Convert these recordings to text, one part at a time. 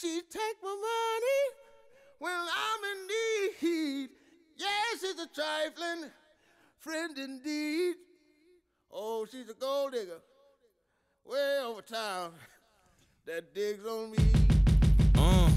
She take my money when I'm in need. Yes, she's a trifling friend indeed. Oh, she's a gold digger, way over town that digs on me. Uh.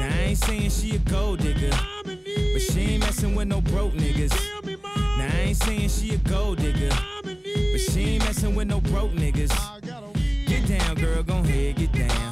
Now I ain't saying she a gold digger, but she ain't messing with no broke niggas. Now I ain't saying she a gold digger, but she ain't messing with no broke niggas. Get down, girl, gon' head, get down.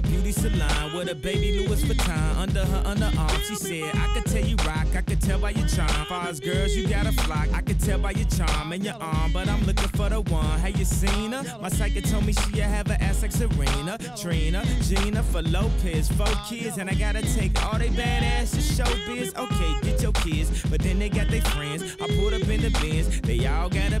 Beauty salon with a baby Louis Vuitton under her underarm. She said, I could tell you rock, I could tell by your charm. Far girls, you got a flock, I could tell by your charm and your arm, but I'm looking for the one. Have you seen her? My psychic told me she have an ass like Serena, Trina, Gina for Lopez, four kids, and I gotta take all they badass to show biz. Okay, get your kids, but then they got their friends. I pulled up in the bins, they all got a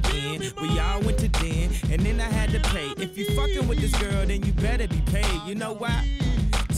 bin. We all went to den, and then I had to pay. If you fucking with this girl, then you better be paid. You know why?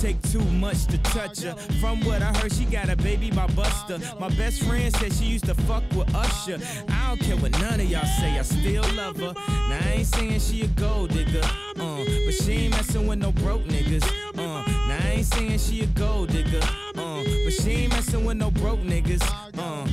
Take too much to touch her. From what I heard, she got a baby by Buster. My best friend said she used to fuck with Usher. I don't care what none of y'all say, I still love her. Now I ain't saying she a gold digger, uh, but she ain't messing with no broke niggas. Uh, now I ain't saying she a gold digger, uh, but she ain't messing with no broke niggas. Uh,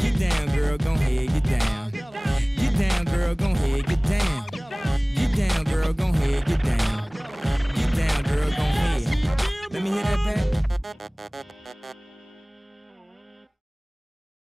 get down, girl, gon' head, get down.